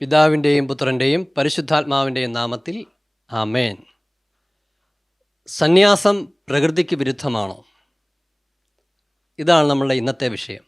പിതാവിന്റെയും പുത്രന്റെയും പരിശുദ്ധാത്മാവിന്റെയും നാമത്തിൽ ആമേൻ. സന്യാസം പ്രകൃതിക്ക് വിരുദ്ധമാണോ? ഇതാണ് നമ്മളുടെ ഇന്നത്തെ വിഷയം.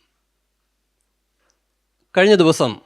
കഴിഞ്ഞ ദിവസം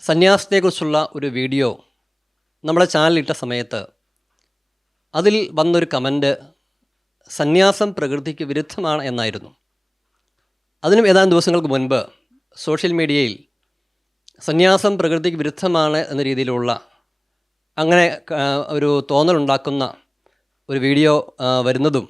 സന്യാസത്തെക്കുറിച്ചുള്ള ഒരു വീഡിയോ നമ്മുടെ ചാനലിട്ട സമയത്ത് അതിൽ വന്നൊരു കമന്റ് സന്യാസം പ്രകൃതിക്ക് വിരുദ്ധമാണ് എന്നായിരുന്നു. അതിനും ഏതാനും ദിവസങ്ങൾക്ക് മുൻപ് സോഷ്യൽ മീഡിയയിൽ സന്യാസം പ്രകൃതിക്ക് വിരുദ്ധമാണ് എന്ന രീതിയിലുള്ള അങ്ങനെ ഒരു തോന്നലുണ്ടാക്കുന്ന ഒരു വീഡിയോ വരുന്നതും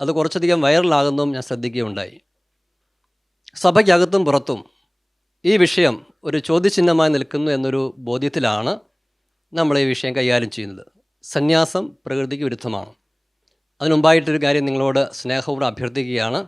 അത് കുറച്ചധികം വൈറലാകുന്നതും ഞാൻ ശ്രദ്ധിക്കുകയുണ്ടായി. സഭയ്ക്കകത്തും പുറത്തും ഈ വിഷയം ഒരു ചോദ്യചിഹ്നമായി നിൽക്കുന്നു എന്നൊരു ബോധ്യത്തിലാണ് നമ്മൾ ഈ വിഷയം കൈകാര്യം ചെയ്യുന്നത്. സന്യാസം പ്രകൃതിക്ക് വിരുദ്ധമാണ്. അതിനുമുമ്പായിട്ടൊരു കാര്യം നിങ്ങളോട് സ്നേഹപൂർവം അഭ്യർത്ഥിക്കുകയാണ്.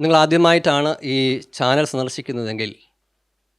നിങ്ങൾ ആദ്യമായിട്ടാണ് ഈ ചാനൽ സന്ദർശിക്കുന്നതെങ്കിൽ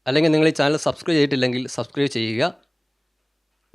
അല്ലെങ്കിൽ നിങ്ങൾ ഈ ചാനൽ സബ്സ്ക്രൈബ് ചെയ്തിട്ടില്ലെങ്കിൽ സബ്സ്ക്രൈബ് ചെയ്യുക.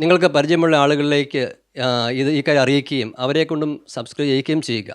നിങ്ങൾക്ക് പരിചയമുള്ള ആളുകളിലേക്ക് ഇത് ഈ കാര്യം അറിയിക്കുകയും അവരെ കൊണ്ടും സബ്സ്ക്രൈബ് ചെയ്യിക്കുകയും ചെയ്യുക.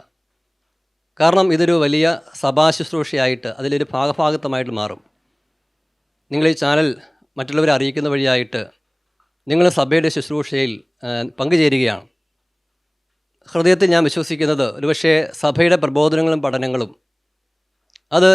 കാരണം ഇതൊരു വലിയ സഭാ ശുശ്രൂഷയായിട്ട് അതിലൊരു ഭാഗഭാഗത്വമായിട്ട് മാറും. നിങ്ങൾ ഈ ചാനൽ മറ്റുള്ളവരെ അറിയിക്കുന്ന വഴിയായിട്ട് നിങ്ങൾ സഭയുടെ ശുശ്രൂഷയിൽ പങ്കുചേരുകയാണ്. ഹൃദയത്തിൽ ഞാൻ വിശ്വസിക്കുന്നത് ഒരുപക്ഷേ സഭയുടെ പ്രബോധനങ്ങളും പഠനങ്ങളും അത്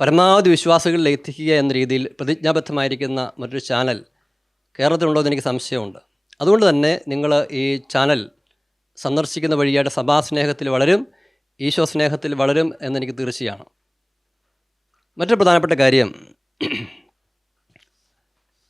പരമാവധി വിശ്വാസികളിൽ എത്തിക്കുക എന്ന രീതിയിൽ പ്രതിജ്ഞാബദ്ധമായിരിക്കുന്ന മറ്റൊരു ചാനൽ കേരളത്തിലുണ്ടോ എന്ന് എനിക്ക് സംശയമുണ്ട്. അതുകൊണ്ട് തന്നെ നിങ്ങൾ ഈ ചാനൽ സന്ദർശിക്കുന്ന വഴിയായിട്ട് സഭാസ്നേഹത്തിൽ വളരും ഈശോ സ്നേഹത്തിൽ വളരും എന്നെനിക്ക് തീർച്ചയാണ്. മറ്റൊരു പ്രധാനപ്പെട്ട കാര്യം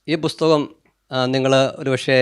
ഈ പുസ്തകം നിങ്ങൾ ഒരുപക്ഷെ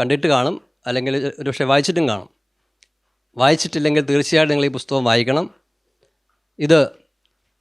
കണ്ടിട്ട് കാണും അല്ലെങ്കിൽ ഒരുപക്ഷെ വായിച്ചിട്ടും കാണും. വായിച്ചിട്ടില്ലെങ്കിൽ തീർച്ചയായിട്ടും നിങ്ങൾ ഈ പുസ്തകം വായിക്കണം. ഇത്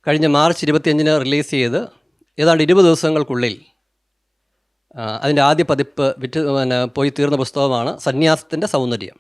കഴിഞ്ഞ മാർച്ച് ഇരുപത്തിയഞ്ചിന് റിലീസ് ചെയ്ത് ഏതാണ്ട് ഇരുപത് ദിവസങ്ങൾക്കുള്ളിൽ അതിന്റെ ആദ്യ പതിപ്പ് വിറ്റ് പിന്നെ പോയി തീർന്ന പുസ്തകമാണ് സന്യാസത്തിന്റെ സൗന്ദര്യം.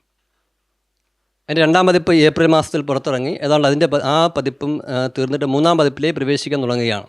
അതിന്റെ രണ്ടാം പതിപ്പ് ഏപ്രിൽ മാസത്തിൽ പുറത്തിറങ്ങി. ഏതാണ്ട് അതിന്റെ ആ പതിപ്പും തീർന്നിട്ട് മൂന്നാം പതിപ്പിലേക്ക് പ്രവേശിക്കാൻ തുടങ്ങുകയാണ്.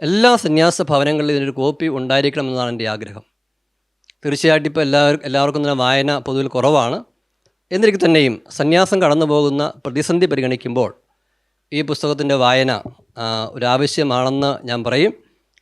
എല്ലാ സന്യാസ ഭവനങ്ങളിലും ഇതിനൊരു കോപ്പി ഉണ്ടായിരിക്കണം എന്നാണ് എന്റെ ആഗ്രഹം. തീർച്ചയായിട്ടും ഇപ്പോൾ എല്ലാവർക്കും എല്ലാവർക്കും തന്നെ വായന പൊതുവിൽ കുറവാണ്. എന്നിരിക്കെ തന്നെയും സന്യാസം കടന്നു പോകുന്ന പ്രതിസന്ധി പരിഗണിക്കുമ്പോൾ ഈ പുസ്തകത്തിന്റെ വായന ഒരു ആവശ്യമാണെന്ന് ഞാൻ പറയും.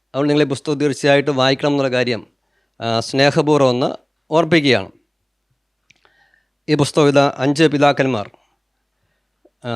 അതുകൊണ്ട് നിങ്ങൾ ഈ പുസ്തകം തീർച്ചയായിട്ടും വായിക്കണം എന്നുള്ള കാര്യം സ്നേഹപൂർവം ഒന്ന് ഓർപ്പിക്കുകയാണ്. ഈ പുസ്തകം ഇതാ അഞ്ച് പിതാക്കന്മാർ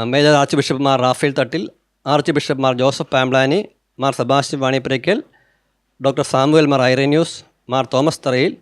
മേജർ ആർച്ച് ബിഷപ്പ്മാർ റാഫേൽ തട്ടിൽ ആർച്ച് ബിഷപ്പ്മാർ ജോസഫ് പാംബ്ലാനി മാർ സെബാസ്റ്റ്യൻ വാണിപ്പുരയ്ക്കൽ ഡോക്ടർ സാമുവൽ മാർ ഐറേന്യൂസ് മാർ തോമസ് തറയിൽ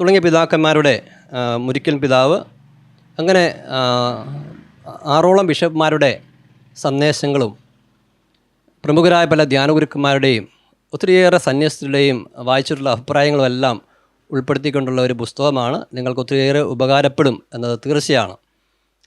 തുടങ്ങിയ പിതാക്കന്മാരുടെ മുരിക്കൽ പിതാവ് അങ്ങനെ ആറോളം ബിഷപ്പ്മാരുടെ സന്ദേശങ്ങളും പ്രമുഖരായ പല ധ്യാനഗുരുക്കന്മാരുടെയും ഒത്തിരിയേറെ സന്യസ്തരുടെയും വായിച്ചിട്ടുള്ള അഭിപ്രായങ്ങളും എല്ലാം ഉൾപ്പെടുത്തിക്കൊണ്ടുള്ള ഒരു പുസ്തകമാണ്. നിങ്ങൾക്ക് ഒത്തിരിയേറെ ഉപകാരപ്പെടും എന്നത് തീർച്ചയാണ്.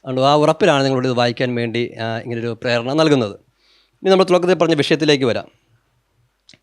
അതുകൊണ്ട് ആ ഉറപ്പിലാണ് നിങ്ങളോട് ഇത് വായിക്കാൻ വേണ്ടി ഇങ്ങനൊരു പ്രേരണ നൽകുന്നത്. ഇനി നമ്മൾ തുടക്കത്തിൽ പറഞ്ഞ വിഷയത്തിലേക്ക് വരാം.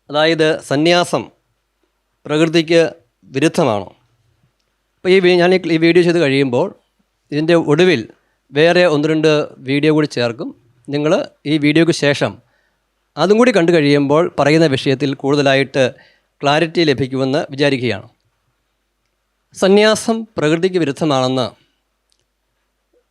അതായത് സന്യാസം പ്രകൃതിക്ക് വിരുദ്ധമാണോ? അപ്പോൾ ഈ ഞാൻ ഈ വീഡിയോ ചെയ്ത് കഴിയുമ്പോൾ ഇതിന്റെ ഒടുവിൽ വേറെ ഒന്ന് രണ്ട് വീഡിയോ കൂടി ചേർക്കും. നിങ്ങൾ ഈ വീഡിയോയ്ക്ക് ശേഷം അതും കൂടി കണ്ടു കഴിയുമ്പോൾ പറയുന്ന വിഷയത്തിൽ കൂടുതലായിട്ട് ക്ലാരിറ്റി ലഭിക്കുമെന്ന് വിചാരിക്കുകയാണ്. സന്യാസം പ്രകൃതിക്ക് വിരുദ്ധമാണെന്ന്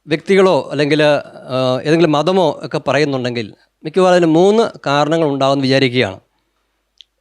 വ്യക്തികളോ അല്ലെങ്കിൽ ഏതെങ്കിലും മതമോ ഒക്കെ പറയുന്നുണ്ടെങ്കിൽ മിക്കവാറും മൂന്ന് കാരണങ്ങൾ ഉണ്ടാകുമെന്ന് വിചാരിക്കുകയാണ്.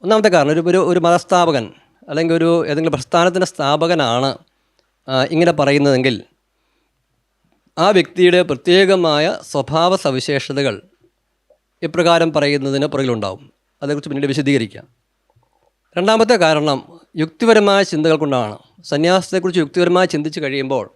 ഒന്നാമത്തെ കാരണം ഒരു ഒരു ഒരു മതസ്ഥാപകൻ അല്ലെങ്കിൽ ഒരു ഏതെങ്കിലും പ്രസ്ഥാനത്തിന്റെ സ്ഥാപകനാണ് ഇങ്ങനെ പറയുന്നതെങ്കിൽ ആ വ്യക്തിയുടെ പ്രത്യേകമായ സ്വഭാവ സവിശേഷതകൾ ഇപ്രകാരം പറയുന്നതിന് പുറകിലുണ്ടാവും. അതേക്കുറിച്ച് പിന്നീട് വിശദീകരിക്കാം. രണ്ടാമത്തെ കാരണം യുക്തിപരമായ ചിന്തകൾ കൊണ്ടാണ്. സന്യാസത്തെക്കുറിച്ച് യുക്തിപരമായി ചിന്തിച്ച് കഴിയുമ്പോൾ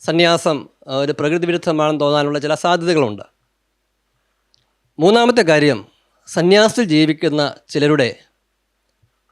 സന്യാസം ഒരു പ്രകൃതി വിരുദ്ധമാണെന്ന് തോന്നാനുള്ള ചില സാധ്യതകളുണ്ട്. മൂന്നാമത്തെ കാര്യം സന്യാസത്തിൽ ജീവിക്കുന്ന ചിലരുടെ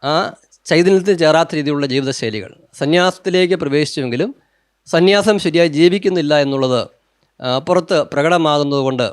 ആ ചൈതന്യത്തിൽ ചേരാത്ത രീതിയിലുള്ള ജീവിതശൈലികൾ. സന്യാസത്തിലേക്ക് പ്രവേശിച്ചുവെങ്കിലും സന്യാസം ശരിയായി ജീവിക്കുന്നില്ല എന്നുള്ളത് പുറത്ത് പ്രകടമാകുന്നതുകൊണ്ട്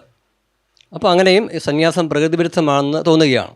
അപ്പോൾ അങ്ങനെയും സന്യാസം പ്രകൃതി വിരുദ്ധമാണെന്ന് തോന്നുകയാണ്.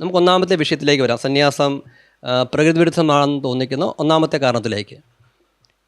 നമുക്ക് ഒന്നാമത്തെ വിഷയത്തിലേക്ക് വരാം. സന്യാസം ആ, പ്രകൃതി വിരുദ്ധമാണെന്ന് തോന്നിക്കുന്ന ഒന്നാമത്തെ കാരണത്തിലേക്ക്.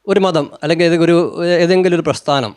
ഒരു മതം അല്ലെങ്കിൽ ഏതെങ്കിലും ഒരു ഏതെങ്കിലും ഒരു പ്രസ്ഥാനം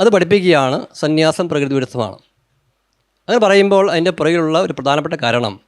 അത് പഠിപ്പിക്കുകയാണ് സന്യാസം പ്രകൃതി വിരുദ്ധമാണ് അങ്ങനെ പറയുമ്പോൾ അതിന്റെ പുറകിലുള്ള ഒരു പ്രധാനപ്പെട്ട കാരണം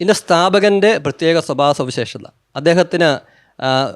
ഇതിന്റെ സ്ഥാപകന്റെ പ്രത്യേക സ്വഭാവ സവിശേഷത അദ്ദേഹത്തിന്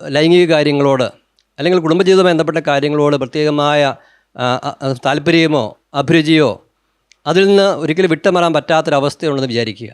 ലൈംഗിക കാര്യങ്ങളോട് അല്ലെങ്കിൽ കുടുംബജീവിതവുമായി ബന്ധപ്പെട്ട കാര്യങ്ങളോട് പ്രത്യേകമായ താല്പര്യമോ അഭിരുചിയോ അതിൽ നിന്ന് ഒരിക്കലും വിട്ടുമാറാൻ പറ്റാത്തൊരവസ്ഥയുണ്ടെന്ന് വിചാരിക്കുക.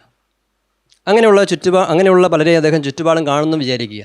അങ്ങനെയുള്ള ചുറ്റുപാ അങ്ങനെയുള്ള പലരെ അദ്ദേഹം ചുറ്റുപാടും കാണുന്നു വിചാരിക്കുക.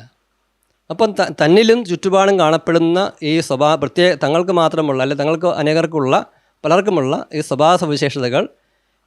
അപ്പം തന്നിലും ചുറ്റുപാടും കാണപ്പെടുന്ന ഈ സ്വഭാവ പ്രത്യേക തങ്ങൾക്ക് മാത്രമുള്ള അല്ലെങ്കിൽ തങ്ങൾക്ക് അനേകർക്കുള്ള പലർക്കുമുള്ള ഈ സ്വഭാവ സവിശേഷതകൾ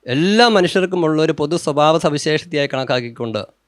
എല്ലാ മനുഷ്യർക്കുമുള്ള ഒരു പൊതു സ്വഭാവ സവിശേഷതയായി കണക്കാക്കിക്കൊണ്ട്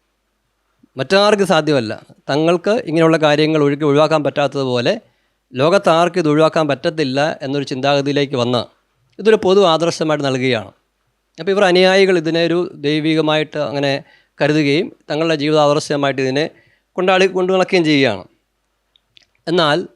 മറ്റാർക്കും സാധ്യമല്ല. തങ്ങൾക്ക് ഇങ്ങനെയുള്ള കാര്യങ്ങൾ ഒഴുകി ഒഴിവാക്കാൻ പറ്റാത്തതുപോലെ ലോകത്താർക്കും ഇത് ഒഴിവാക്കാൻ പറ്റത്തില്ല എന്നൊരു ചിന്താഗതിയിലേക്ക് വന്ന ഇതൊരു പൊതു ആദർശമായിട്ട് നൽകുകയാണ്. അപ്പോൾ ഇവർ അനുയായികൾ ഇതിനെ ഒരു ദൈവികമായിട്ട് അങ്ങനെ കരുതുകയും തങ്ങളുടെ ജീവിത ആദർശമായിട്ട് ഇതിനെ കൊണ്ടാളി കൊണ്ടു നടക്കുകയും ചെയ്യുകയാണ്. എന്നാൽ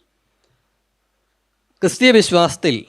ക്രിസ്തീയ വിശ്വാസത്തിൽ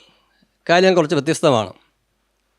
കാര്യം കുറച്ച് വ്യത്യസ്തമാണ്.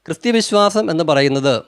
ക്രിസ്തീയ വിശ്വാസം എന്ന് പറയുന്നത്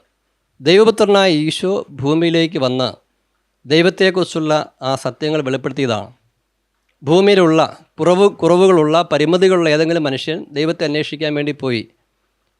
ദൈവപുത്രനായ ഈശോ ഭൂമിയിലേക്ക് വന്ന് ദൈവത്തെക്കുറിച്ചുള്ള ആ സത്യങ്ങൾ വെളിപ്പെടുത്തിയതാണ്. ഭൂമിയിലുള്ള കുറവ് കുറവുകളുള്ള പരിമിതികളുള്ള ഏതെങ്കിലും മനുഷ്യൻ ദൈവത്തെ അന്വേഷിക്കാൻ വേണ്ടി പോയി.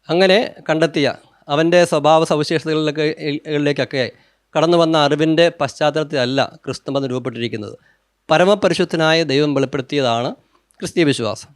അങ്ങനെ കണ്ടെത്തിയ അവന്റെ സ്വഭാവ സവിശേഷതകളിലൊക്കെ കളിലേക്കൊക്കെ കടന്നു വന്ന അറിവിന്റെ പശ്ചാത്തലത്തിലല്ല ക്രിസ്തുമതം രൂപപ്പെട്ടിരിക്കുന്നത്. പരമപരിശുദ്ധനായ ദൈവം വെളിപ്പെടുത്തിയതാണ് ക്രിസ്തീയ വിശ്വാസം.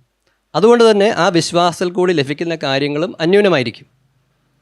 അതുകൊണ്ട് തന്നെ ആ വിശ്വാസത്തിൽ കൂടി ലഭിക്കുന്ന കാര്യങ്ങളും അന്യൂനമായിരിക്കും.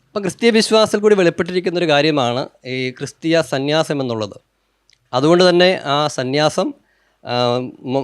അപ്പം ക്രിസ്തീയ വിശ്വാസത്തിൽ കൂടി വെളിപ്പെട്ടിരിക്കുന്ന ഒരു കാര്യമാണ് ഈ ക്രിസ്തീയ സന്യാസം എന്നുള്ളത് അതുകൊണ്ട് തന്നെ ആ സന്യാസം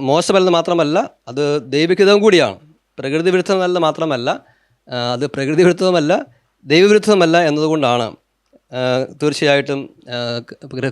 മോശമല്ലെന്ന് മാത്രമല്ല അത് ദൈവികതവും കൂടിയാണ്. പ്രകൃതി വിരുദ്ധമല്ല മാത്രമല്ല അത് പ്രകൃതി വിരുദ്ധവുമല്ല ദൈവവിരുദ്ധവുമല്ല എന്നതുകൊണ്ടാണ് തീർച്ചയായിട്ടും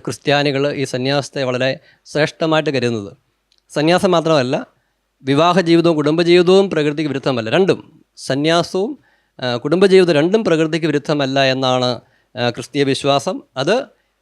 ക്രിസ്ത്യാനികൾ ഈ സന്യാസത്തെ വളരെ ശ്രേഷ്ഠമായിട്ട് കരുതുന്നത്. സന്യാസം മാത്രമല്ല വിവാഹ ജീവിതവും കുടുംബജീവിതവും പ്രകൃതിക്ക് വിരുദ്ധമല്ല. രണ്ടും സന്യാസവും കുടുംബജീവിതവും കുടുംബജീവിതം രണ്ടും പ്രകൃതിക്ക് വിരുദ്ധമല്ല എന്നാണ് ക്രിസ്തീയ വിശ്വാസം. അത്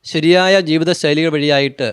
ശരിയായ ജീവിതശൈലികൾ വഴിയായിട്ട്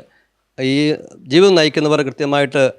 ഈ ജീവിതം നയിക്കുന്നവർ കൃത്യമായിട്ട്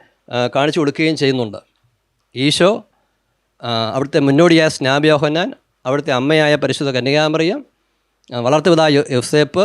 കാണിച്ചു കൊടുക്കുകയും ചെയ്യുന്നുണ്ട്. ഈശോ അവിടുത്തെ മുന്നോടിയായ സ്നാബ്യോഹനാൻ അവിടുത്തെ അമ്മയായ പരിശുദ്ധ കന്യകാമറിയം വളർത്തുവിതായ യോസേപ്പ്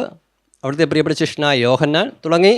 അവിടുത്തെ പ്രിയപ്പെട്ട ശിഷ്യനായ യോഹന്നാൻ തുടങ്ങി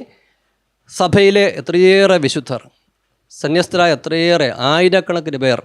സഭയിലെ എത്രയേറെ വിശുദ്ധർ സന്യസ്തരായ എത്രയേറെ ആയിരക്കണക്കിന് പേർ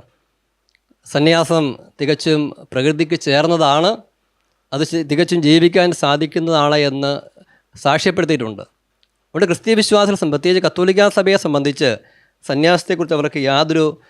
സന്യാസം തികച്ചും പ്രകൃതിക്ക് ചേർന്നതാണ് അത് തികച്ചും ജീവിക്കാൻ സാധിക്കുന്നതാണ് എന്ന് സാക്ഷ്യപ്പെടുത്തിയിട്ടുണ്ട്. അതുകൊണ്ട് ക്രിസ്തീയ വിശ്വാസം പ്രത്യേകിച്ച് കത്തോലിക്ക സഭയെ സംബന്ധിച്ച് സന്യാസത്തെക്കുറിച്ച് അവർക്ക് യാതൊരു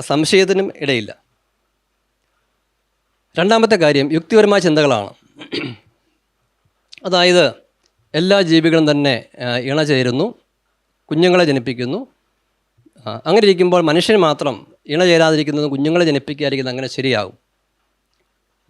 സംശയത്തിനും ഇടയില്ല. രണ്ടാമത്തെ കാര്യം യുക്തിപരമായ ചിന്തകളാണ്. അതായത് എല്ലാ ജീവികളും തന്നെ ഇണ ചേരുന്നു കുഞ്ഞുങ്ങളെ ജനിപ്പിക്കുന്നു. അങ്ങനെ ഇരിക്കുമ്പോൾ മനുഷ്യൻ മാത്രം ഇണ ചേരാതിരിക്കുന്നത് കുഞ്ഞുങ്ങളെ ജനിപ്പിക്കാതിരിക്കുന്നത് അങ്ങനെ ശരിയാകും.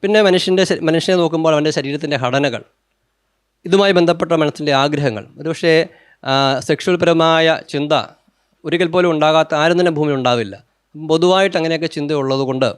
പിന്നെ മനുഷ്യന്റെ മനുഷ്യനെ നോക്കുമ്പോൾ അവന്റെ ശരീരത്തിന്റെ ഘടനകൾ. ഇതുമായി ബന്ധപ്പെട്ട മനസ്സിന്റെ ആഗ്രഹങ്ങൾ. ഒരുപക്ഷേ സെക്ഷൽപരമായ പരമായ ചിന്ത ഒരിക്കൽ പോലും ഉണ്ടാകാത്ത ആരും തന്നെ ഭൂമിയിൽ ഉണ്ടാവില്ല. പൊതുവായിട്ട് അങ്ങനെയൊക്കെ ചിന്ത ഉള്ളതുകൊണ്ട്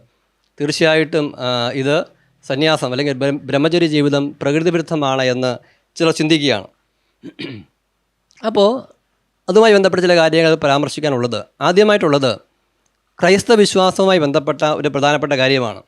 തീർച്ചയായിട്ടും ഇത് സന്യാസം അല്ലെങ്കിൽ ബ്ര- ബ്രഹ്മചര്യ ജീവിതം പ്രകൃതി വിരുദ്ധമാണ് എന്ന് ചിലർ ചിന്തിക്കുകയാണ്. അപ്പോൾ അതുമായി ബന്ധപ്പെട്ട ചില കാര്യങ്ങൾ പരാമർശിക്കാനുള്ളത്. ആദ്യമായിട്ടുള്ളത് ക്രൈസ്തവ വിശ്വാസവുമായി ബന്ധപ്പെട്ട ഒരു പ്രധാനപ്പെട്ട കാര്യമാണ്.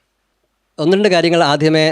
ഒന്ന് രണ്ട് കാര്യങ്ങൾ ആദ്യമേ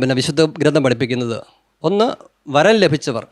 പിന്നെ വിശുദ്ധ ഗ്രന്ഥം പഠിപ്പിക്കുന്നത്. ഒന്ന് വരം ലഭിച്ചവർ.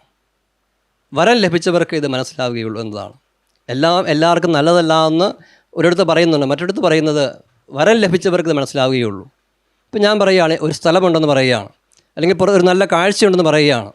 വരം ലഭിച്ചവർക്ക് ഇത് മനസ്സിലാവുകയുള്ളൂ എന്നതാണ്. എല്ലാം എല്ലാവർക്കും നല്ലതല്ല എന്ന് ഒരിടത്ത് പറയുന്നുണ്ട്. മറ്റൊരിടത്ത് പറയുന്നത് വരം ലഭിച്ചവർക്ക് ഇത് മനസ്സിലാവുകയുള്ളൂ. ഇപ്പം ഞാൻ പറയുകയാണ് ഒരു സ്ഥലമുണ്ടെന്ന് പറയുകയാണ്. അല്ലെങ്കിൽ ഒരു നല്ല കാഴ്ചയുണ്ടെന്ന് പറയുകയാണ്.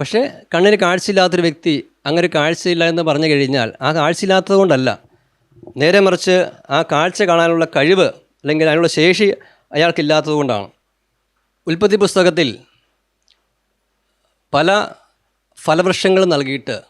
പക്ഷേ കണ്ണിന് കാഴ്ചയില്ലാത്തൊരു വ്യക്തി അങ്ങനെ കാഴ്ചയില്ല എന്ന് പറഞ്ഞു കഴിഞ്ഞാൽ ആ കാഴ്ചയില്ലാത്തത് കൊണ്ടല്ല. നേരെ മറിച്ച് ആ കാഴ്ച കാണാനുള്ള കഴിവ് അല്ലെങ്കിൽ അതിനുള്ള ശേഷി അയാൾക്കില്ലാത്തത് കൊണ്ടാണ്. ഉൽപ്പത്തി പുസ്തകത്തിൽ പല ഫലവൃക്ഷങ്ങൾ നൽകിയിട്ട്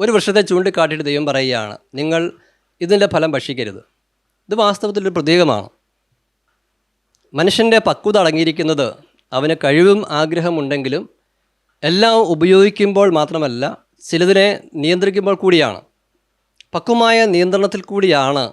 ഒരു വൃക്ഷത്തെ ചൂണ്ടിക്കാട്ടിയിട്ട് ദൈവം പറയുകയാണ് നിങ്ങൾ ഇതിന്റെ ഫലം ഭക്ഷിക്കരുത്. ഇത് വാസ്തവത്തിൽ ഒരു പ്രതീകമാണ്. മനുഷ്യന്റെ പക്വത അടങ്ങിയിരിക്കുന്നത് അവന് കഴിവും ആഗ്രഹമുണ്ടെങ്കിലും എല്ലാം ഉപയോഗിക്കുമ്പോൾ മാത്രമല്ല ചിലതിനെ നിയന്ത്രിക്കുമ്പോൾ കൂടിയാണ്. പക്വമായ നിയന്ത്രണത്തിൽ കൂടിയാണ്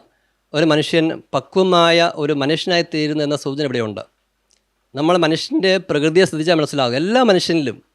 ഒരു മനുഷ്യൻ പക്വമായ ഒരു മനുഷ്യനായി തീരുന്നതെന്ന സൂചന ഇവിടെയുണ്ട്. നമ്മൾ മനുഷ്യന്റെ പ്രകൃതിയെ ശ്രദ്ധിച്ചാൽ മനസ്സിലാകും. എല്ലാ മനുഷ്യനിലും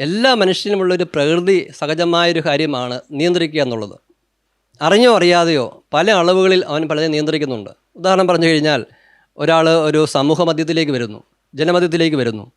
എല്ലാ മനുഷ്യനുമുള്ളൊരു പ്രകൃതി സഹജമായൊരു കാര്യമാണ് നിയന്ത്രിക്കുക എന്നുള്ളത്. അറിഞ്ഞോ അറിയാതെയോ പല അളവുകളിൽ അവൻ പലതും നിയന്ത്രിക്കുന്നുണ്ട്. ഉദാഹരണം പറഞ്ഞു കഴിഞ്ഞാൽ ഒരാൾ ഒരു സമൂഹ മധ്യത്തിലേക്ക് വരുന്നു ജനമധ്യത്തിലേക്ക് വരുന്നു.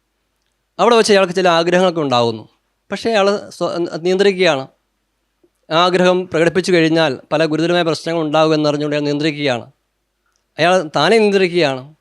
അവിടെ വെച്ച് അയാൾക്ക് ചില ആഗ്രഹങ്ങളൊക്കെ ഉണ്ടാകുന്നു പക്ഷേ അയാൾ നിയന്ത്രിക്കുകയാണ്. ആഗ്രഹം പ്രകടിപ്പിച്ചു കഴിഞ്ഞാൽ പല ഗുരുതരമായ പ്രശ്നങ്ങൾ ഉണ്ടാകും എന്നറിഞ്ഞുകൊണ്ട് അയാൾ നിയന്ത്രിക്കുകയാണ്. അയാൾ താനെ നിയന്ത്രിക്കുകയാണ്.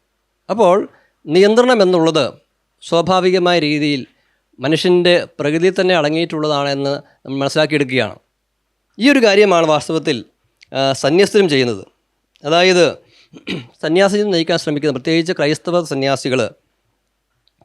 അപ്പോൾ നിയന്ത്രണം എന്നുള്ളത് സ്വാഭാവികമായ രീതിയിൽ മനുഷ്യന്റെ പ്രകൃതിയിൽ തന്നെ അടങ്ങിയിട്ടുള്ളതാണെന്ന് നമ്മൾ മനസ്സിലാക്കിയെടുക്കുകയാണ്. ഈ ഒരു കാര്യമാണ് വാസ്തവത്തിൽ സന്യസ്തരും ചെയ്യുന്നത്. അതായത് സന്യാസിയും നയിക്കാൻ ശ്രമിക്കുന്നത് പ്രത്യേകിച്ച് ക്രൈസ്തവ സന്യാസികൾ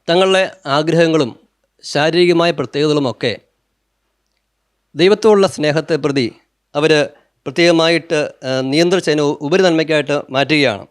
തങ്ങളുടെ ആഗ്രഹങ്ങളും ശാരീരികമായ പ്രത്യേകതകളുമൊക്കെ ദൈവത്തോടുള്ള സ്നേഹത്തെ പ്രതി അവർ പ്രത്യേകമായിട്ട് നിയന്ത്രിച്ചതിന് ഉപരി നന്മയ്ക്കായിട്ട് മാറ്റുകയാണ്.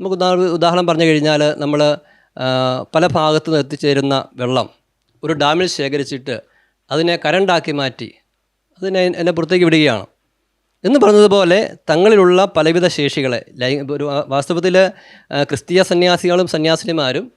നമുക്ക് ഉദാ- ഉദാഹരണം പറഞ്ഞു കഴിഞ്ഞാൽ നമ്മൾ പല ഭാഗത്തു നിന്ന് എത്തിച്ചേരുന്ന വെള്ളം. ഒരു ഡാമിൽ ശേഖരിച്ചിട്ട് അതിനെ കരണ്ടാക്കി മാറ്റി അതിനെ എന്നെ പുറത്തേക്ക് വിടുകയാണ്. എന്ന് പറഞ്ഞതുപോലെ തങ്ങളിലുള്ള പലവിധ ശേഷികളെ ലൈ ഒരു വാസ്തവത്തിൽ ക്രിസ്തീയ സന്യാസികളും സന്യാസിനിമാരും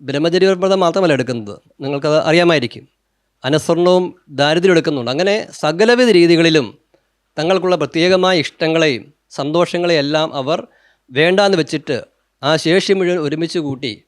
ബ്രഹ്മചര്യവ്രതം മാത്രമല്ല എടുക്കുന്നത്. നിങ്ങൾക്കത് അറിയാമായിരിക്കും. അനുസരണവും ദാരിദ്ര്യം എടുക്കുന്നുണ്ട്. അങ്ങനെ സകലവിധ രീതികളിലും തങ്ങൾക്കുള്ള പ്രത്യേകമായ ഇഷ്ടങ്ങളെയും സന്തോഷങ്ങളെയും എല്ലാം അവർ വേണ്ടാന്ന് വെച്ചിട്ട് ആ ശേഷി മുഴുവൻ ഒരുമിച്ച് കൂട്ടി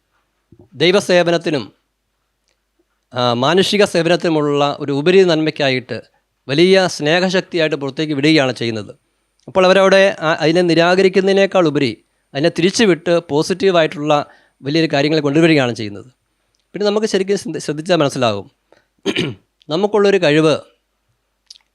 ദൈവസേവനത്തിനും മാനുഷിക സേവനത്തിനുമുള്ള ഒരു ഉപരി നന്മയ്ക്കായിട്ട് വലിയ സ്നേഹശക്തിയായിട്ട് പുറത്തേക്ക് വിടുകയാണ് ചെയ്യുന്നത്. അപ്പോൾ അവരവിടെ അതിനെ നിരാകരിക്കുന്നതിനേക്കാൾ ഉപരി അതിനെ തിരിച്ചുവിട്ട് പോസിറ്റീവായിട്ടുള്ള വലിയൊരു കാര്യങ്ങൾ കൊണ്ടുവരികയാണ് ചെയ്യുന്നത്. പിന്നെ നമുക്ക് ശരിക്കും ശ്രദ്ധിച്ചാൽ മനസ്സിലാകും. നമുക്കുള്ളൊരു കഴിവ്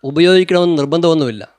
ഉപയോഗിക്കണമെന്ന് നിർബന്ധമൊന്നുമില്ല.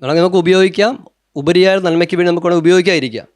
വേണമെങ്കിൽ നമുക്ക് ഉപയോഗിക്കാം. ഉപരിയായ നന്മയ്ക്ക് വേണ്ടി നമുക്ക് വേണമെങ്കിൽ ഉപയോഗിക്കാതിരിക്കാം.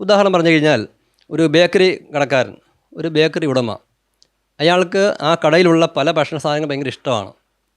ഉദാഹരണം പറഞ്ഞു കഴിഞ്ഞാൽ ഒരു ബേക്കറി കടക്കാരൻ ഒരു ബേക്കറി ഉടമ അയാൾക്ക് ആ കടയിലുള്ള പല ഭക്ഷണ സാധനങ്ങൾ ഭയങ്കര ഇഷ്ടമാണ്.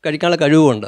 കഴിക്കാനുള്ള കഴിവുമുണ്ട്.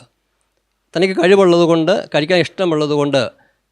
തനിക്ക് കഴിവുള്ളത് കൊണ്ട് കഴിക്കാൻ ഇഷ്ടമുള്ളത് കൊണ്ട്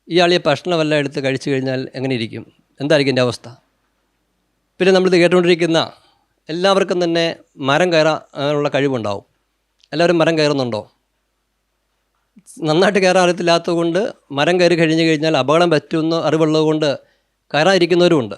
ഇയാൾ ഈ ഭക്ഷണമെല്ലാം എടുത്ത് കഴിച്ചു കഴിഞ്ഞാൽ എങ്ങനെ ഇരിക്കും? എന്തായിരിക്കും എന്റെ അവസ്ഥ? പിന്നെ നമ്മളിത് കേട്ടുകൊണ്ടിരിക്കുന്ന എല്ലാവർക്കും തന്നെ മരം കയറാനുള്ള കഴിവുണ്ടാവും. എല്ലാവരും മരം കയറുന്നുണ്ടോ? നന്നായിട്ട് കയറാൻ അറിയത്തില്ലാത്തത് കൊണ്ട് മരം കയറി കഴിഞ്ഞ് കഴിഞ്ഞാൽ അപകടം പറ്റുമെന്ന് അറിവുള്ളത് കൊണ്ട് കയറാതിരിക്കുന്നവരുമുണ്ട്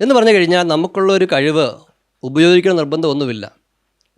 എന്ന് പറഞ്ഞു കഴിഞ്ഞാൽ നമുക്കുള്ള ഒരു കഴിവ് ഉപയോഗിക്കണം നിർബന്ധമൊന്നുമില്ല.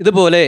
ഇതുപോലെ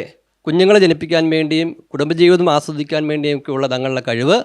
കുഞ്ഞുങ്ങളെ ജനിപ്പിക്കാൻ വേണ്ടിയും കുടുംബജീവിതം ആസ്വദിക്കാൻ വേണ്ടിയും ഉള്ള തങ്ങളുടെ കഴിവ്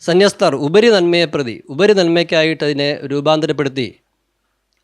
സന്യസ്തർ ഉപരി നന്മയെ പ്രതി ഉപരി നന്മയ്ക്കായിട്ട് അതിനെ രൂപാന്തരപ്പെടുത്തി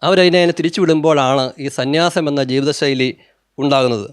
അവരതിനെ അതിനെ തിരിച്ചുവിടുമ്പോഴാണ് ഈ സന്യാസം എന്ന ജീവിതശൈലി ഉണ്ടാകുന്നത്.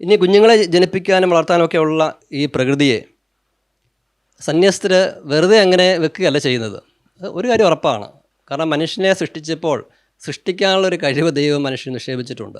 ഇനി കുഞ്ഞുങ്ങളെ ജനിപ്പിക്കാനും വളർത്താനുമൊക്കെ ഉള്ള ഈ പ്രകൃതിയെ സന്യസ്തർ വെറുതെ അങ്ങനെ വെക്കുകയല്ല ചെയ്യുന്നത്. ഒരു കാര്യം ഉറപ്പാണ്. കാരണം മനുഷ്യനെ സൃഷ്ടിച്ചപ്പോൾ സൃഷ്ടിക്കാനുള്ള ഒരു കഴിവ് ദൈവം മനുഷ്യന് നിക്ഷേപിച്ചിട്ടുണ്ട്.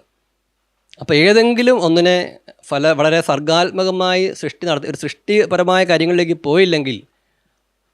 അപ്പോൾ ഏതെങ്കിലും ഒന്നിനെ ഫല വളരെ സർഗാത്മകമായി സൃഷ്ടി നടത്തി ഒരു സൃഷ്ടിപരമായ കാര്യങ്ങളിലേക്ക് പോയില്ലെങ്കിൽ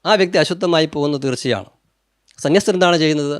ആ വ്യക്തി അശുദ്ധമായി പോകുന്നത് തീർച്ചയാണ്. സന്യസ്തർ എന്താണ് ചെയ്യുന്നത്?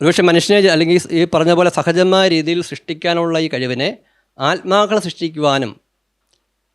ഒരുപക്ഷെ മനുഷ്യനെ അല്ലെങ്കിൽ ഈ പറഞ്ഞ പോലെ സഹജമായ രീതിയിൽ സൃഷ്ടിക്കാനുള്ള ഈ കഴിവിനെ ആത്മാക്കളെ സൃഷ്ടിക്കുവാനും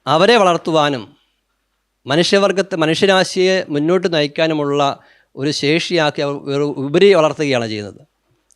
അവരെ വളർത്തുവാനും മനുഷ്യവർഗത്തെ മനുഷ്യരാശിയെ മുന്നോട്ട് നയിക്കാനുമുള്ള ഒരു ശേഷിയാക്കി അവർ ഉപരി വളർത്തുകയാണ് ചെയ്യുന്നത്.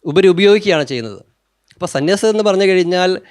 ഉപരി ഉപയോഗിക്കുകയാണ് ചെയ്യുന്നത്. അപ്പോൾ സന്യാസം എന്ന് പറഞ്ഞു കഴിഞ്ഞാൽ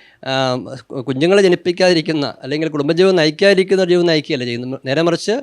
കുഞ്ഞുങ്ങളെ ജനിപ്പിക്കാതിരിക്കുന്ന അല്ലെങ്കിൽ കുടുംബജീവൻ നയിക്കാതിരിക്കുന്ന ജീവൻ നയിക്കുകയല്ല ചെയ്യുന്നത്. നേരെ മറിച്ച്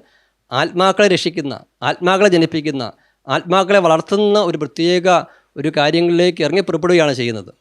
ആത്മാക്കളെ രക്ഷിക്കുന്ന ആത്മാക്കളെ ജനിപ്പിക്കുന്ന ആത്മാക്കളെ വളർത്തുന്ന ഒരു പ്രത്യേക ഒരു കാര്യങ്ങളിലേക്ക് ഇറങ്ങി പുറപ്പെടുകയാണ് ചെയ്യുന്നത്.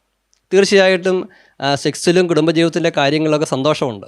തീർച്ചയായിട്ടും സെക്സിലും കുടുംബജീവിതത്തിന്റെ കാര്യങ്ങളിലൊക്കെ സന്തോഷമുണ്ട്.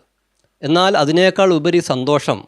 എന്നാൽ അതിനേക്കാൾ ഉപരി സന്തോഷം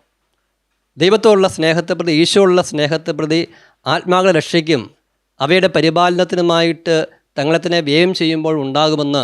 ദൈവത്തോടുള്ള സ്നേഹത്തെ പ്രതി ഈശോയുള്ള സ്നേഹത്തെ പ്രതി ആത്മാക്കളെ രക്ഷയ്ക്കും അവയുടെ പരിപാലനത്തിനുമായിട്ട് തങ്ങളെ തന്നെ വ്യയം ചെയ്യുമ്പോൾ ഉണ്ടാകുമെന്ന്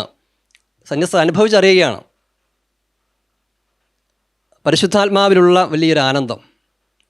സന്യസ്ത അനുഭവിച്ചറിയുകയാണ്. പരിശുദ്ധാത്മാവിലുള്ള വലിയൊരു ആനന്ദം.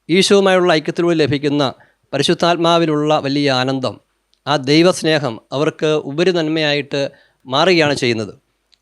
ഈശോവുമായുള്ള ഐക്യത്തിലൂടെ ലഭിക്കുന്ന പരിശുദ്ധാത്മാവിലുള്ള വലിയ ആനന്ദം. ആ ദൈവസ്നേഹം അവർക്ക് ഉപരി നന്മയായിട്ട് മാറുകയാണ് ചെയ്യുന്നത്.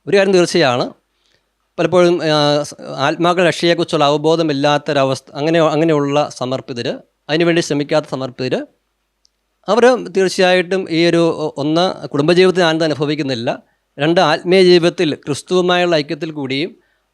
ഒരു കാര്യം തീർച്ചയാണ്. പലപ്പോഴും ആത്മാക്കളുടെ രക്ഷയെക്കുറിച്ചുള്ള അവബോധമില്ലാത്തൊരവസ്ഥ അങ്ങനെ അങ്ങനെയുള്ള സമർപ്പിതർ അതിനുവേണ്ടി ശ്രമിക്കാത്ത സമർപ്പിതർ അവർ തീർച്ചയായിട്ടും ഈ ഒരു ഒന്ന് കുടുംബജീവിതത്തിൽ ആനന്ദം അനുഭവിക്കുന്നില്ല. രണ്ട് ആത്മീയ ജീവിതത്തിൽ ക്രിസ്തുവുമായുള്ള ഐക്യത്തിൽ കൂടിയും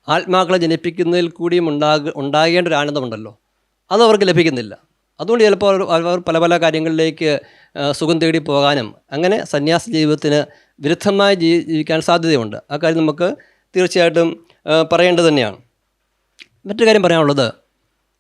ആത്മാക്കളെ ജനിപ്പിക്കുന്നതിൽ കൂടിയും ഉണ്ടാക ഉണ്ടാകേണ്ട ഒരു ആനന്ദമുണ്ടല്ലോ അത് അവർക്ക് ലഭിക്കുന്നില്ല. അതുകൊണ്ട് ചിലപ്പോൾ അവർ പല പല കാര്യങ്ങളിലേക്ക് സുഖം തേടി പോകാനും അങ്ങനെ സന്യാസ ജീവിതത്തിന് വിരുദ്ധമായി ജീ ജീവിക്കാൻ സാധ്യതയുണ്ട്. ആ കാര്യം നമുക്ക് തീർച്ചയായിട്ടും പറയേണ്ടത് തന്നെയാണ്. മറ്റൊരു കാര്യം പറയാനുള്ളത്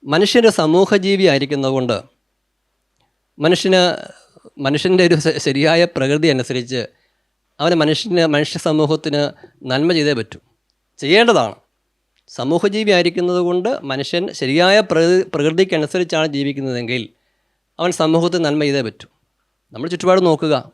മനുഷ്യന്റെ സമൂഹജീവി ആയിരിക്കുന്നതുകൊണ്ട് മനുഷ്യന് മനുഷ്യന്റെ ഒരു ശരിയായ പ്രകൃതി അനുസരിച്ച് അവന് മനുഷ്യന് മനുഷ്യ സമൂഹത്തിന് നന്മ ചെയ്തേ പറ്റൂ. ചെയ്യേണ്ടതാണ്. സമൂഹജീവി ആയിരിക്കുന്നത് കൊണ്ട് മനുഷ്യൻ ശരിയായ പ്രകൃതി പ്രകൃതിക്കനുസരിച്ചാണ് ജീവിക്കുന്നതെങ്കിൽ അവൻ സമൂഹത്തിന് നന്മ ചെയ്തേ പറ്റൂ. നമ്മൾ ചുറ്റുപാട് നോക്കുക.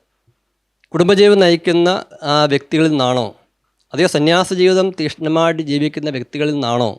കുടുംബജീവിതം നയിക്കുന്ന വ്യക്തികളിൽ നിന്നാണോ? അതേ സന്യാസ ജീവിതം തീക്ഷ്ണമായിട്ട് ജീവിക്കുന്ന വ്യക്തികളിൽ നിന്നാണോ?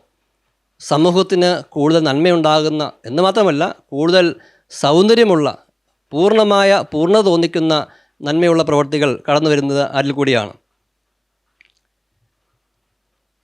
സമൂഹത്തിന് കൂടുതൽ നന്മയുണ്ടാകുന്ന എന്ന് മാത്രമല്ല കൂടുതൽ സൗന്ദര്യമുള്ള പൂർണമായ പൂർണത തോന്നിക്കുന്ന നന്മയുള്ള പ്രവൃത്തികൾ കടന്നു വരുന്നത് അതിൽ കൂടിയാണ്?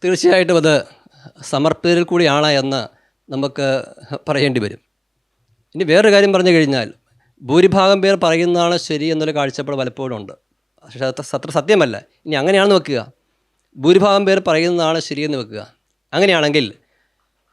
തീർച്ചയായിട്ടും അത് സമർപ്പിതരിൽ കൂടിയാണ് എന്ന് നമുക്ക് പറയേണ്ടി വരും. ഇനി വേറൊരു കാര്യം പറഞ്ഞു കഴിഞ്ഞാൽ ഭൂരിഭാഗം പേർ പറയുന്നതാണ് ശരി എന്നൊരു കാഴ്ചപ്പാട് പലപ്പോഴും ഉണ്ട്. പക്ഷേ അത് അത്ര സത്യമല്ല. ഇനി അങ്ങനെയാണെന്ന് വെക്കുക. ഭൂരിഭാഗം പേർ പറയുന്നതാണ് ശരിയെന്ന് വെക്കുക. അങ്ങനെയാണെങ്കിൽ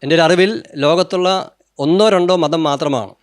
എന്റെ ഒരു അറിവിൽ ലോകത്തുള്ള ഒന്നോ രണ്ടോ മതം മാത്രമാണ്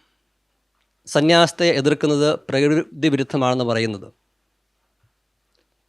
സന്യാസത്തെ എതിർക്കുന്നത് പ്രകൃതി വിരുദ്ധമാണെന്ന് പറയുന്നത്.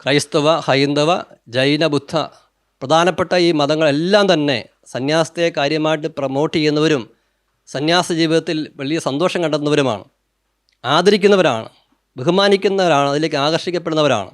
ക്രൈസ്തവ ഹൈന്ദവ ജൈന ബുദ്ധ പ്രധാനപ്പെട്ട ഈ മതങ്ങളെല്ലാം തന്നെ സന്യാസത്തെ കാര്യമായിട്ട് പ്രൊമോട്ട് ചെയ്യുന്നവരും സന്യാസ ജീവിതത്തിൽ വലിയ സന്തോഷം കണ്ടെത്തുന്നവരുമാണ്. ആദരിക്കുന്നവരാണ് ബഹുമാനിക്കുന്നവരാണ് അതിലേക്ക് ആകർഷിക്കപ്പെടുന്നവരാണ്.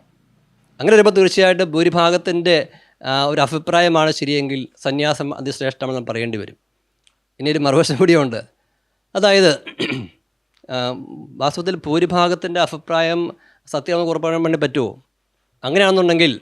അങ്ങനെ വരുമ്പോൾ തീർച്ചയായിട്ടും ഭൂരിഭാഗത്തിന്റെ ഒരു അഭിപ്രായമാണ് ശരിയെങ്കിൽ സന്യാസം അതിശ്രേഷ്ഠമെന്ന് പറയേണ്ടി വരും. ഇനി ഒരു മറുവശം കൂടിയുണ്ട്. അതായത് വാസ്തവത്തിൽ ഭൂരിഭാഗത്തിന്റെ അഭിപ്രായം സത്യമെന്ന് ഉറപ്പാക്കാൻ വേണ്ടി പറ്റുമോ? അങ്ങനെയാണെന്നുണ്ടെങ്കിൽ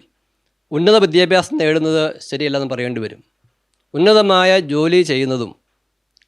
ഉന്നത വിദ്യാഭ്യാസം നേടുന്നത് ശരിയല്ലെന്ന് പറയേണ്ടി വരും. ഉന്നതമായ ജോലി ചെയ്യുന്നതും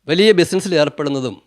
വലിയ ബിസിനസ്സിൽ ഏർപ്പെടുന്നതും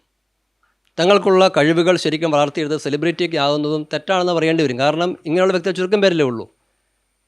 തങ്ങൾക്കുള്ള കഴിവുകൾ ശരിക്കും വളർത്തിയെടുത്ത് സെലിബ്രിറ്റിയൊക്കെ ആകുന്നതും തെറ്റാണെന്ന് പറയേണ്ടി വരും. കാരണം ഇങ്ങനെയുള്ള വ്യക്തി ചുരുക്കം പേരല്ലേ ഉള്ളൂ.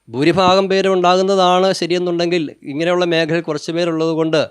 ഭൂരിഭാഗം പേരുണ്ടാകുന്നതാണ് ശരിയെന്നുണ്ടെങ്കിൽ ഇങ്ങനെയുള്ള മേഖലയിൽ കുറച്ച് പേരുള്ളത് കൊണ്ട്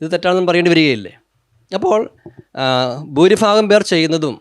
ഇത് തെറ്റാണെന്ന് പറയേണ്ടി വരികയില്ലേ? അപ്പോൾ ഭൂരിഭാഗം പേർ ചെയ്യുന്നതും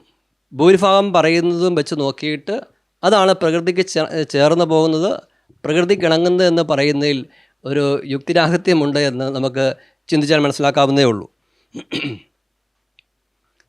ഭൂരിഭാഗം പറയുന്നതും വെച്ച് നോക്കിയിട്ട് അതാണ് പ്രകൃതിക്ക് ചേർന്ന് പോകുന്നത്. പ്രകൃതിക്ക് ഇണങ്ങുന്നത് എന്ന് പറയുന്നതിൽ ഒരു യുക്തിരാഹിത്യമുണ്ട് എന്ന് നമുക്ക് ചിന്തിച്ചാൽ മനസ്സിലാക്കാവുന്നേ ഉള്ളൂ.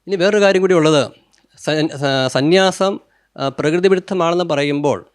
ഇനി വേറൊരു കാര്യം കൂടി ഉള്ളത്. സന്യാസം പ്രകൃതിവിരുദ്ധമാണെന്ന് പ്രകൃതി വിരുദ്ധമാണെന്ന് പറയുമ്പോൾ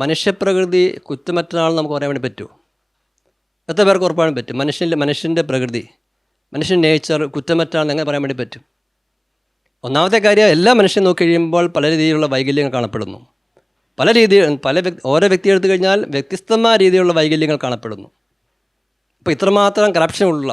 മനുഷ്യപ്രകൃതി കുറ്റമറ്റതാണെന്ന് നമുക്ക് പറയാൻ വേണ്ടി പറ്റുമോ എത്ര പേർക്ക് ഉറപ്പാണ് പറ്റും? മനുഷ്യന്റെ മനുഷ്യന്റെ പ്രകൃതി മനുഷ്യൻ നേച്ചർ കുറ്റമറ്റാണെന്ന് എങ്ങനെ പറയാൻ വേണ്ടി പറ്റും? ഒന്നാമത്തെ കാര്യം എല്ലാ മനുഷ്യനും നോക്കി കഴിയുമ്പോൾ പല രീതിയിലുള്ള വൈകല്യങ്ങൾ കാണപ്പെടുന്നു. പല രീതി പല വ്യക്തി ഓരോ വ്യക്തി എടുത്തു കഴിഞ്ഞാൽ വ്യത്യസ്തമായ രീതിയിലുള്ള വൈകല്യങ്ങൾ കാണപ്പെടുന്നു. അപ്പോൾ ഇത്രമാത്രം കറപ്ഷൻ ഉള്ള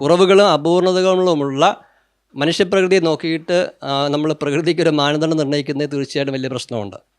കുറവുകളും അപൂർണതകളുമുള്ള മനുഷ്യപ്രകൃതിയെ നോക്കിയിട്ട് നമ്മൾ പ്രകൃതിക്കൊരു മാനദണ്ഡം നിർണയിക്കുന്നത് തീർച്ചയായിട്ടും വലിയ പ്രശ്നമുണ്ട്.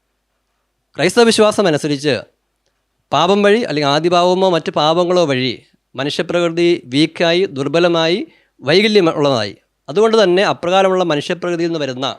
ക്രൈസ്തവ വിശ്വാസം അനുസരിച്ച് പാപം വഴി അല്ലെങ്കിൽ ആദിപാപമോ മറ്റ് പാപങ്ങളോ വഴി മനുഷ്യപ്രകൃതി വീക്കായി ദുർബലമായി വൈകല്യം ഉള്ളതായി. അതുകൊണ്ട് തന്നെ അപ്രകാരമുള്ള മനുഷ്യപ്രകൃതിയിൽ നിന്ന് വരുന്ന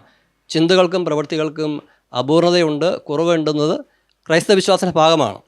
ചിന്തകൾക്കും പ്രവൃത്തികൾക്കും അപൂർണതയുണ്ട് കുറവുണ്ടെന്നത് ക്രൈസ്തവ വിശ്വാസത്തിന്റെ ഭാഗമാണ്.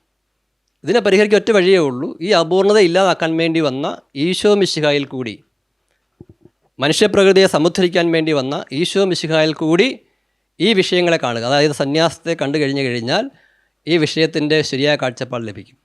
ഇതിനെ പരിഹരിക്കാൻ ഒറ്റ വഴിയേ ഉള്ളൂ. ഈ അപൂർണത ഇല്ലാതാക്കാൻ വേണ്ടി വന്ന ഈശോ മിശിഹായിൽ കൂടി മനുഷ്യപ്രകൃതിയെ സമുദ്ധരിക്കാൻ വേണ്ടി വന്ന ഈശോ മിശിഹായിൽ കൂടി ഈ വിഷയങ്ങളെ കാണുക. അതായത് സന്യാസത്തെ കണ്ടു കഴിഞ്ഞു കഴിഞ്ഞാൽ ഈ വിഷയത്തിന്റെ ശരിയായ കാഴ്ചപ്പാട് ലഭിക്കും.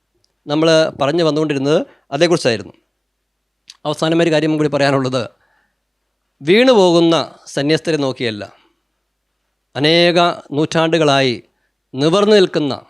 നമ്മൾ പറഞ്ഞു വന്നുകൊണ്ടിരുന്നത് അതേക്കുറിച്ചായിരുന്നു. അവസാനം ഒരു കാര്യം കൂടി പറയാനുള്ളത്. വീണു പോകുന്ന സന്യസ്തരെ നോക്കിയല്ല. അനേക നൂറ്റാണ്ടുകളായി നിവർന്നു നിൽക്കുന്ന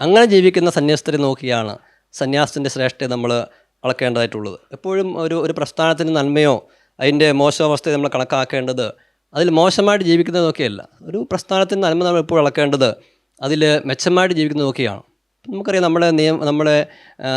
അങ്ങനെ ജീവിക്കുന്ന സന്യാസത്തിനെ നോക്കിയാണ് സന്യാസത്തിന്റെ ശ്രേഷ്ഠത നമ്മൾ അളക്കേണ്ടതായിട്ടുള്ളത്. എപ്പോഴും ഒരു ഒരു പ്രസ്ഥാനത്തിന്റെ നന്മയോ അതിന്റെ മോശാവസ്ഥയെ നമ്മൾ കണക്കാക്കേണ്ടത് അതിൽ മോശമായിട്ട് ജീവിക്കുന്നത് നോക്കിയല്ല ഒരു പ്രസ്ഥാനത്തിന്റെ നന്മ നമ്മൾ എപ്പോഴും അളക്കേണ്ടത് അതിൽ മെച്ചമായിട്ട് ജീവിക്കുന്നതൊക്കെയാണ്. നമുക്കറിയാം നമ്മുടെ നിയമ നമ്മുടെ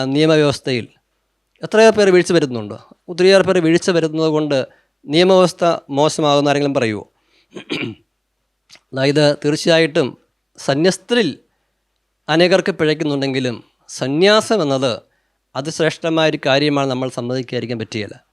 നിയമവ്യവസ്ഥയിൽ എത്രയോ പേർ വീഴ്ച വരുന്നുണ്ട് ഒത്തിരിയേറെ പേർ വീഴ്ച വരുന്നത് കൊണ്ട് നിയമവ്യവസ്ഥ മോശമാകുന്ന ആരെങ്കിലും പറയുമോ അതായത് തീർച്ചയായിട്ടും സന്യസ്തരിൽ അനേകർക്ക് പിഴയ്ക്കുന്നുണ്ടെങ്കിലും സന്യാസം എന്നത് അതിശ്രേഷ്ഠമായൊരു കാര്യമാണ് നമ്മൾ സമ്മതിക്കാതിരിക്കാൻ പറ്റിയല്ല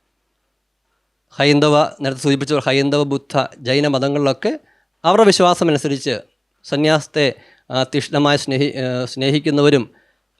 ഹൈന്ദവ നേരത്തെ സൂചിപ്പിച്ച ഹൈന്ദവ ബുദ്ധ ജൈന മതങ്ങളിലൊക്കെ അവരുടെ വിശ്വാസമനുസരിച്ച് സന്യാസത്തെ തീക്ഷ്ണമായി സ്നേഹി സ്നേഹിക്കുന്നവരും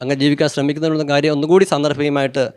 അങ്ങനെ ജീവിക്കാൻ ശ്രമിക്കുന്നവരും എന്ന കാര്യം ഒന്നുകൂടി സാന്ദർഭികമായിട്ട്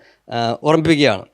ഓർമ്മിപ്പിക്കുകയാണ്.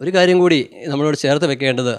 ഒരു കാര്യം കൂടി നമ്മളോട് ചേർത്ത് വെക്കേണ്ടത്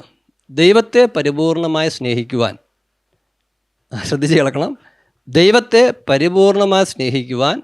ദൈവത്തെ പരിപൂർണമായി സ്നേഹിക്കുവാൻ. ശ്രദ്ധിച്ച് കിടക്കണം ദൈവത്തെ പരിപൂർണമായി സ്നേഹിക്കുവാൻ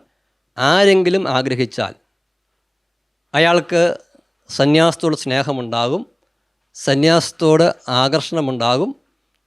ആരെങ്കിലും ആഗ്രഹിച്ചാൽ അയാൾക്ക് സന്യാസത്തോട് സ്നേഹമുണ്ടാകും സന്യാസത്തോട് ആകർഷണമുണ്ടാകും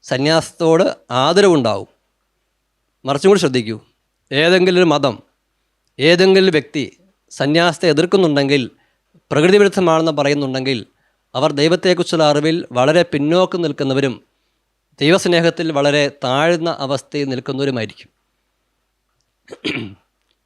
സന്യാസത്തോട് ആദരവുണ്ടാകും. മറിച്ചും കൂടി ശ്രദ്ധിക്കൂ. ഏതെങ്കിലും ഒരു മതം ഏതെങ്കിലും വ്യക്തി സന്യാസത്തെ എതിർക്കുന്നുണ്ടെങ്കിൽ പ്രകൃതി വിരുദ്ധമാണെന്ന് പറയുന്നുണ്ടെങ്കിൽ അവർ ദൈവത്തെക്കുറിച്ചുള്ള അറിവിൽ വളരെ പിന്നോക്കം നിൽക്കുന്നവരും ദൈവസ്നേഹത്തിൽ വളരെ താഴ്ന്ന അവസ്ഥയിൽ നിൽക്കുന്നവരുമായിരിക്കും.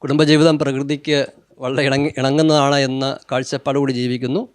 കുടുംബജീവിതം പ്രകൃതിക്ക് വളരെ ഇണങ്ങി ഇണങ്ങുന്നതാണ് എന്ന കാഴ്ചപ്പാടുകൂടി ജീവിക്കുന്നു.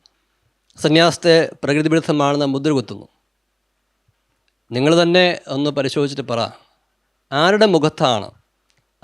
സന്യാസത്തെ പ്രകൃതി വിരുദ്ധമാണെന്ന് മുദ്ര കുത്തുന്നു. നിങ്ങൾ തന്നെ ഒന്ന് പരിശോധിച്ചിട്ട് പറ. ആരുടെ മുഖത്താണ്?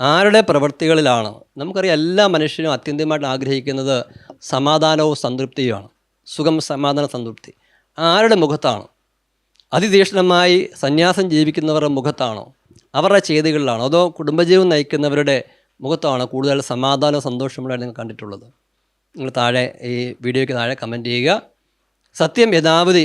ആരുടെ പ്രവൃത്തികളിലാണ്? നമുക്കറിയാം എല്ലാ മനുഷ്യരും അത്യന്തികമായിട്ട് ആഗ്രഹിക്കുന്നത് സമാധാനവും സംതൃപ്തിയുമാണ്. സുഖം സമാധാന സംതൃപ്തി. ആരുടെ മുഖത്താണ്? അതിതീക്ഷണമായി സന്യാസം ജീവിക്കുന്നവരുടെ മുഖത്താണോ? അവരുടെ ചെയ്തികളിലാണോ? അതോ കുടുംബജീവൻ നയിക്കുന്നവരുടെ മുഖത്താണ് കൂടുതൽ സമാധാനവും സന്തോഷമുള്ള നിങ്ങൾ കണ്ടിട്ടുള്ളത്. നിങ്ങൾ താഴെ ഈ വീഡിയോയ്ക്ക് താഴെ കമന്റ് ചെയ്യുക. സത്യം യഥാവധി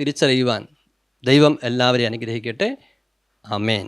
തിരിച്ചറിയുവാൻ ദൈവം എല്ലാവരെയും അനുഗ്രഹിക്കട്ടെ. അമേൻ